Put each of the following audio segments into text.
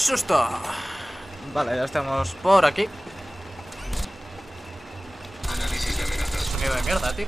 susto! Vale, ya estamos por aquí. Sonido de mierda, tío.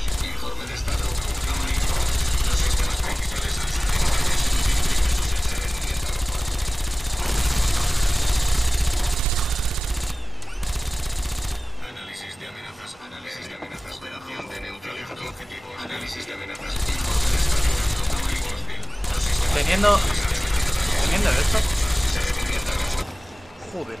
Joder.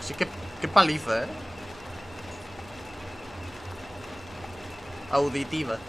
Sí que... Paliza, ¿eh? Auditiva.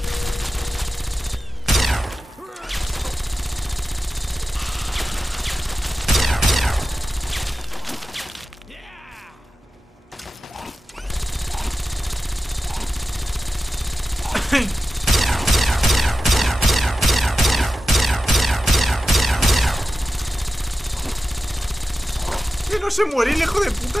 Se muere hijo de puta.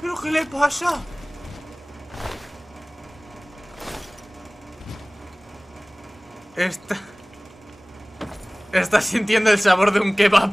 ¿Pero qué le pasa? Está... Está sintiendo el sabor de un kebab.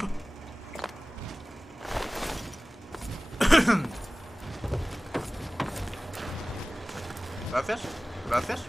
Gracias, gracias.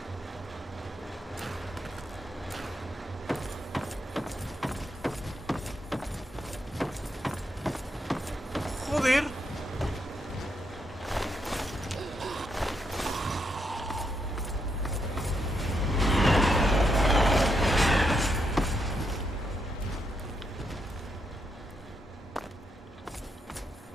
Joder.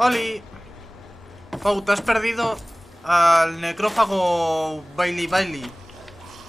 Oli. Pau, te has perdido al necrófago Bailey Bailey.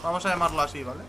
Vamos a llamarlo así, ¿vale?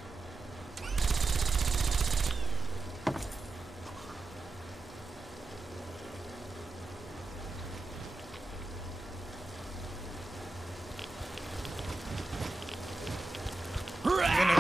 Que viene,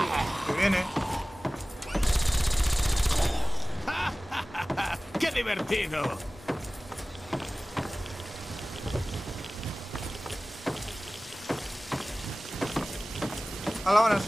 que viene. divertido. Hola, buenas.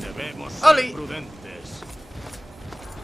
Debemos Oli. ser prudentes.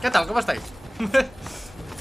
¿Qué tal? ¿Cómo estáis?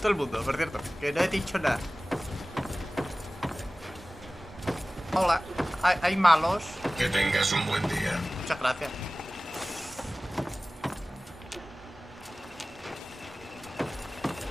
Todo el mundo, por cierto. Que no he dicho nada. Hola. Hay, hay malos. Que tengas un buen día. Muchas gracias.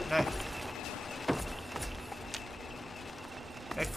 No hay... No hay.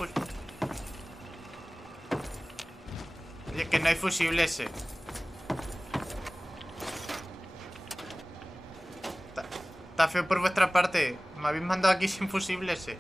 Oye, que no hay fusible ese. Está, está feo por vuestra parte. Me habéis mandado aquí sin fusible ese. Em.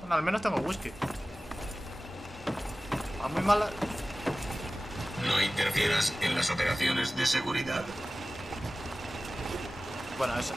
Bueno, al menos tengo whisky. A muy mala. No interfieras en las operaciones de seguridad. Bueno, eso.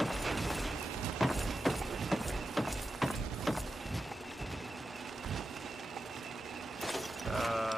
Ah.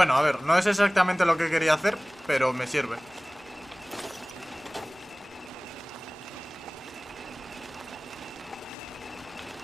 Bueno, a ver, no es exactamente lo que quería hacer, pero me sirve.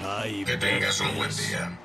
Hay Que tengas un buen día.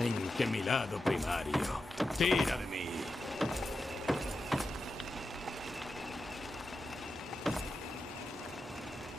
En que mi lado primario tira de mí.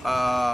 Ah,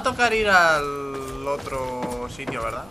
a tocar ir al otro sitio, ¿verdad?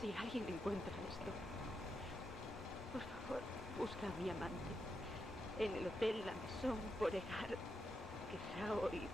Si alguien encuentra esto, por favor, busca a mi amante. En el hotel La Maison Beauregard querrá oír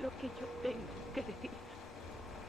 lo que yo tengo que decir.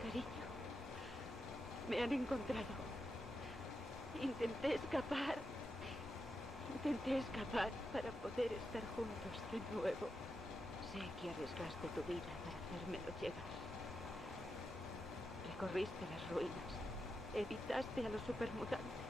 Cariño, me han encontrado. Intenté escapar. Intenté escapar para poder estar juntos de nuevo. Sé que arriesgaste tu vida para hacérmelo llegar. Recorriste las ruinas. Evitaste a los supermutantes.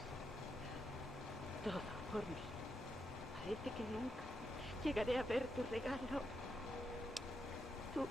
Todo por mí. Parece que nunca llegaré a ver tu regalo. Tú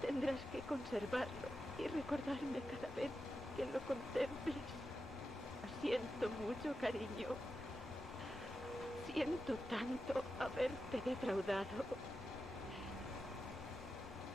tendrás que conservarlo y recordarme cada vez que lo contemples. Siento mucho cariño. Siento tanto haberte defraudado.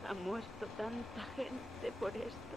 Ha muerto tanta gente por esto.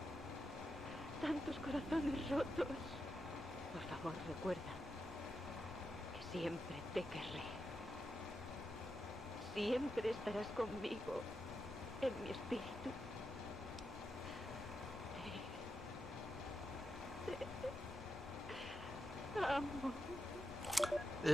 Tantos corazones rotos. Por favor, recuerda que siempre te querré. Siempre estarás conmigo en mi espíritu. Te, te amo.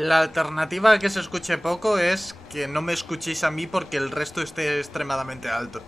La alternativa a que se escuche poco es que no me escuchéis a mí porque el resto esté extremadamente alto.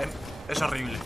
Em, Es horrible.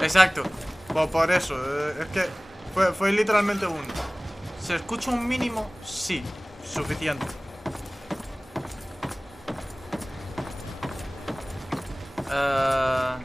Exacto. Por, por eso. eh, es que fue, fue literalmente uno. ¿Se escucha un mínimo? Sí. Suficiente. Eh,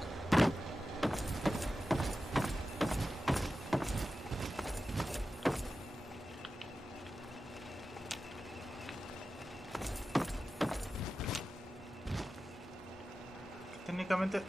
técnicamente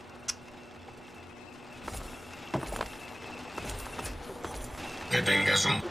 Que tengas un...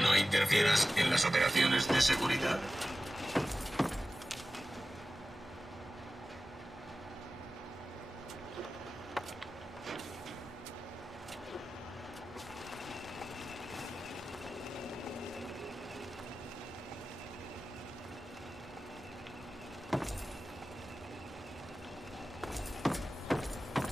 No interfieras en las operaciones de seguridad.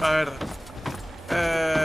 A ver. Eh...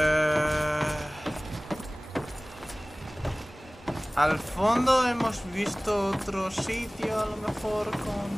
Al fondo hemos visto otro sitio, a lo mejor con...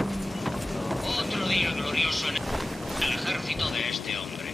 Otro día glorioso en el ejército de este hombre.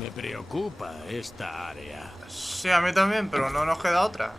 Me preocupa esta área. Sí, a mí también, pero no nos queda otra.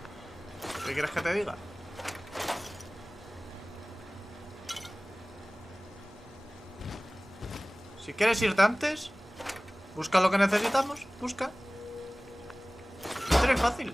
¿Qué quieres que te diga? Si quieres irte antes, busca lo que necesitamos, busca. Esto es fácil.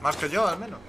Más que yo, al menos.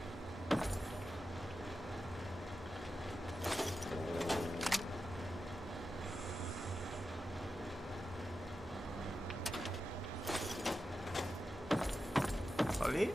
¿Oli?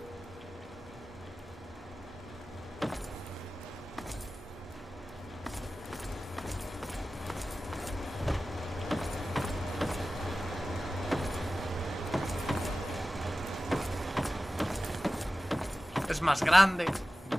Es más grande,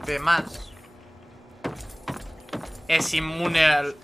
ve más. Es inmune al,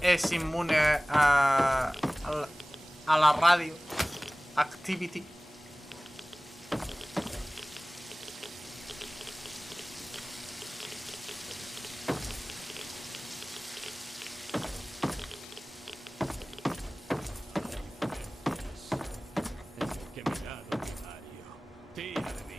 es inmune a, a, la, a la radio activity. Que mi lado primario. Tira de mí.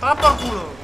¡Ah, por culo!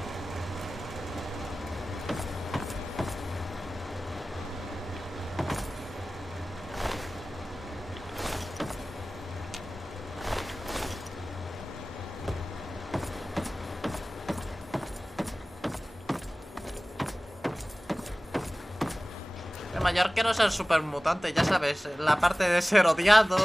Mayor quiero ser super mutante, ya sabes, la parte de ser odiado,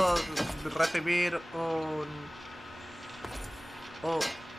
recibir un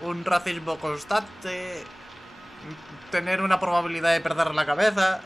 un racismo constante, tener una probabilidad de perder la cabeza.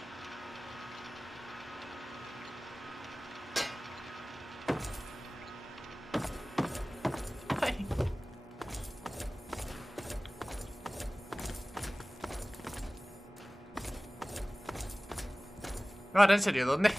No, ahora en serio, ¿dónde?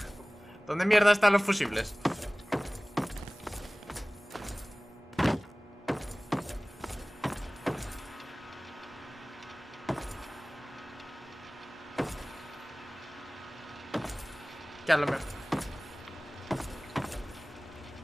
¿Dónde mierda están los fusibles? Que lo mejor.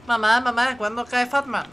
Mamá, mamá, ¿cuándo cae Fatma?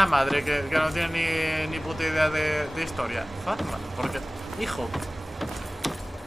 La madre que, que no tiene ni, ni puta idea de, de historia. Fatma, porque. Hijo.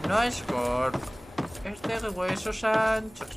No es corto. Es de huesos anchos.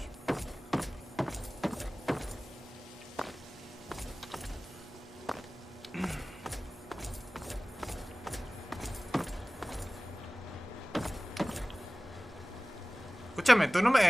Escúchame, tú no me...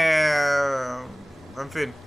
En fin.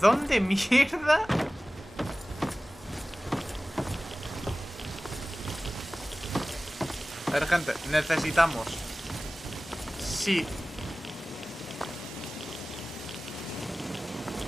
¿Dónde mierda? A ver, gente, necesitamos. Sí.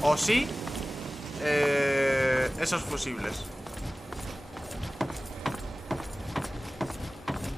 O sí. Eh, esos fusibles.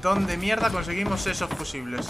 ¿Dónde mierda conseguimos esos fusibles?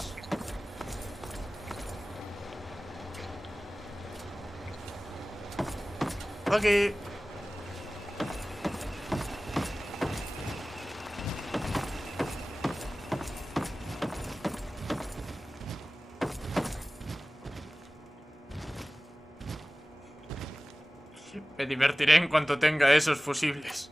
Me divertiré en cuanto tenga esos fusibles.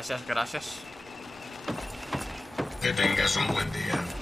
Gracias, gracias. Que tengas un buen día.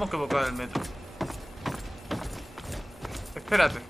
¿Cómo que boca del metro? Espérate.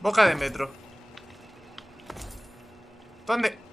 Boca de metro. ¿Dónde?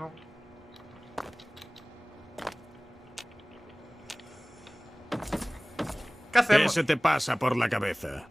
No. ¿Qué ¿Qué hacemos? se te pasa por la cabeza?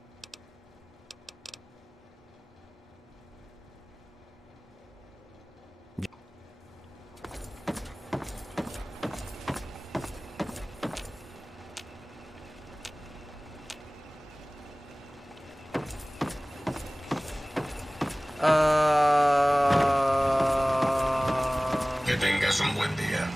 Ah, Que tengas un buen día.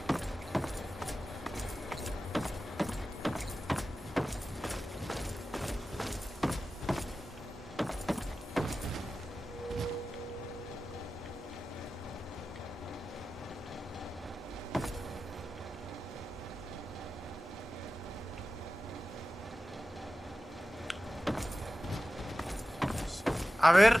A ver,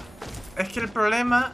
es que el problema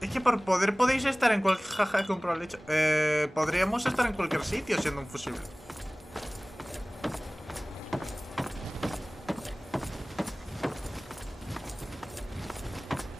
es que por poder podéis estar en cualquier jaja que un pro lecho. Eh, podríamos estar en cualquier sitio siendo un fusible.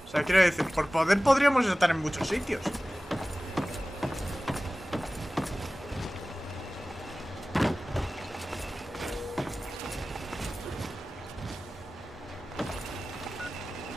O sea, quiero decir, por poder podríamos estar en muchos sitios.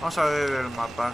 Vamos a ver el mapa.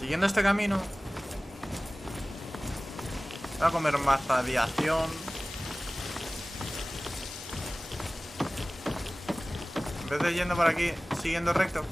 Siguiendo este camino Voy a comer más radiación En vez de yendo por aquí Siguiendo recto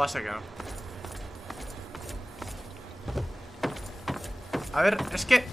va a A ver, es que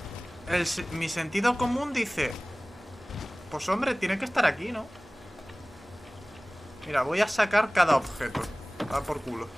Mi sentido común dice Pues hombre, tiene que estar aquí, ¿no? Mira, voy a sacar cada objeto. Va por culo.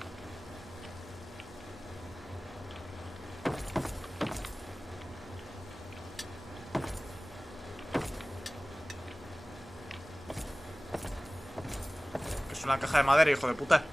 Es una caja de madera, hijo de puta.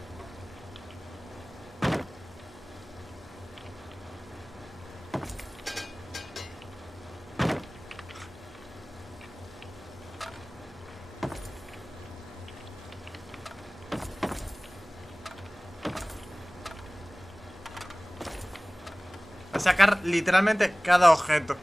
Sacar literalmente cada objeto.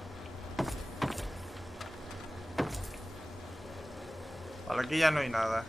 Vale, aquí ya no hay nada.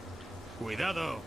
Cuidado.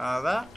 Nada.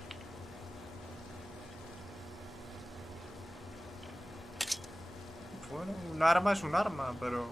Bueno, un arma es un arma, pero...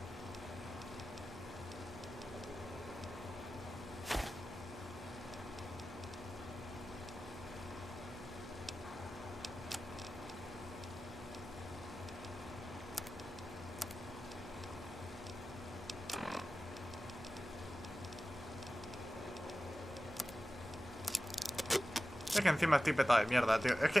que encima estoy petado de mierda, tío. Es que...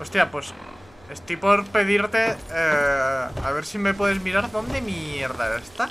Hostia, pues... Estoy por pedirte... eh, a ver si me puedes mirar dónde mierda está.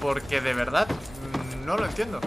Porque de verdad mm, no lo entiendo.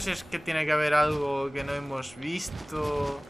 Sé es que tiene que haber algo que no hemos visto.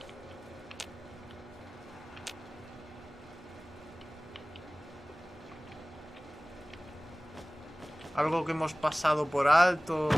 Algo que hemos pasado por alto.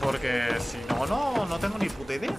Porque si no, no, no tengo ni puta idea.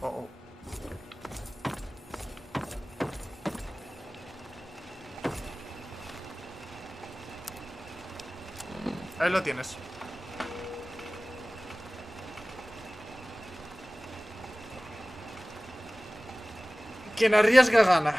Oh, oh. Ahí lo tienes. Quien arriesga gana.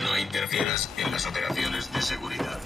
No interfieras en las operaciones de seguridad.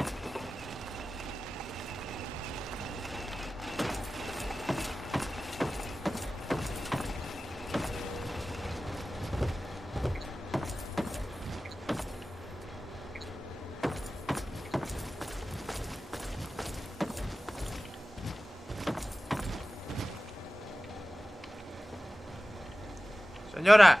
Señora.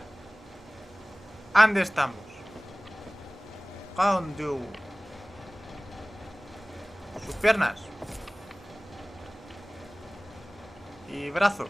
¿Dónde estamos? ¿Dónde? Sus piernas. Y brazo.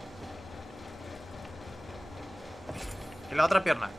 Y la otra pierna.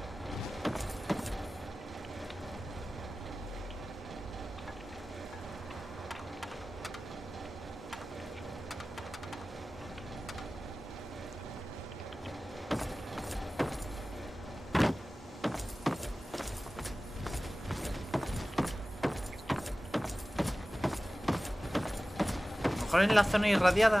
Mejor en la zona irradiada.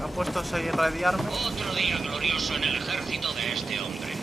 Me ha puesto a irradiarme. Otro día glorioso en el ejército de este hombre.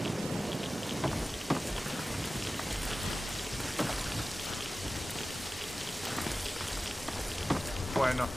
Bueno,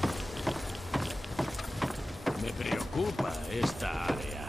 Me preocupa esta área.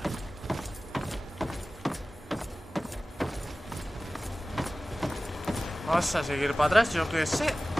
vamos a seguir para atrás, yo que sé.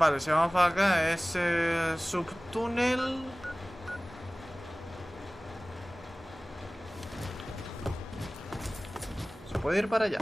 Vale, si vamos para acá es eh, subtúnel. ¿Se puede ir para allá?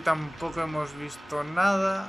Tampoco hemos visto nada.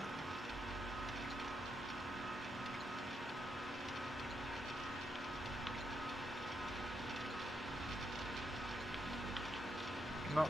No.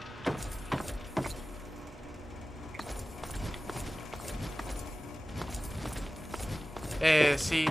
Eh, sí.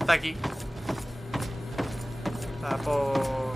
Está aquí. Está por...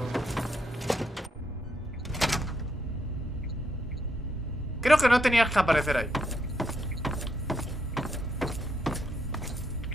Creo que no tenías que aparecer ahí.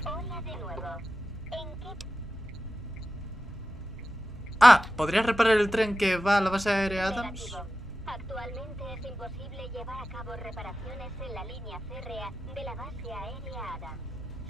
Hola de nuevo. ¿En qué Ah, ¿podrías reparar el tren que va a la base aérea Adams? Actualmente es imposible llevar a cabo reparaciones en la línea férrea de la base aérea Adams.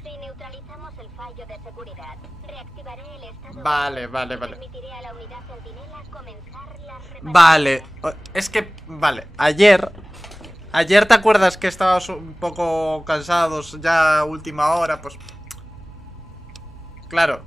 Si neutralizamos el fallo de seguridad, reactivaré el estado... Vale, vale, vale. Permitiré a la unidad centinela comenzar las reparaciones. Vale, es que, vale, ayer Ayer te acuerdas que estabas un poco cansados ya última hora, pues... Claro.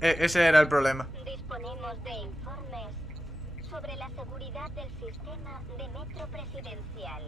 E- ese era el problema. Disponemos de informes sobre la seguridad del sistema de metro presidencial,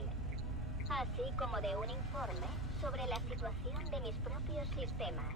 así como de un informe sobre la situación de mis propios sistemas.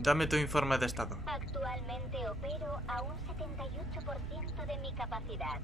Dame tu informe de estado. Actualmente opero a un 78% de mi capacidad,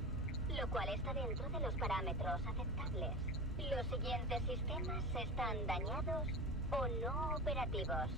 lo cual está dentro de los parámetros aceptables. Los siguientes sistemas están dañados o no operativos.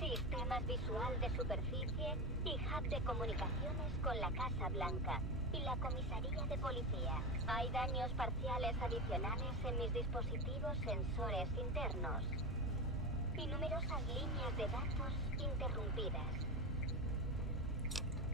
Sistemas visual de superficie y hub de comunicaciones con la Casa Blanca y la comisaría de policía. Hay daños parciales adicionales en mis dispositivos sensores internos y numerosas líneas de datos interrumpidas.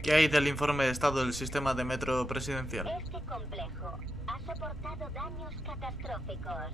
¿Qué hay del informe de estado del sistema de metro presidencial? Este complejo ha soportado daños catastróficos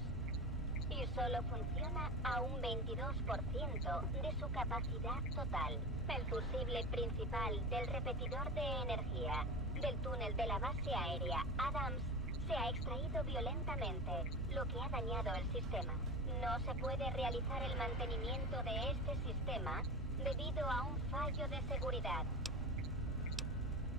y solo funciona a un 22% de su capacidad total. El fusible principal del repetidor de energía del túnel de la base aérea Adams se ha extraído violentamente, lo que ha dañado el sistema. No se puede realizar el mantenimiento de este sistema debido a un fallo de seguridad.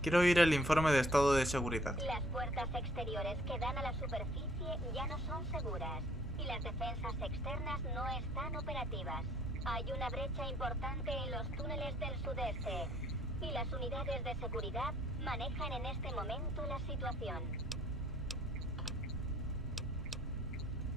Quiero oír el informe de estado de seguridad. Las puertas exteriores que dan a la superficie ya no son seguras y las defensas externas no están operativas. Hay una brecha importante en los túneles del sudeste y las unidades de seguridad manejan en este momento la situación.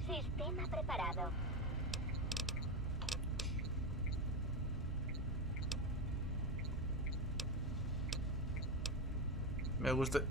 Sistema preparado. Me gusta...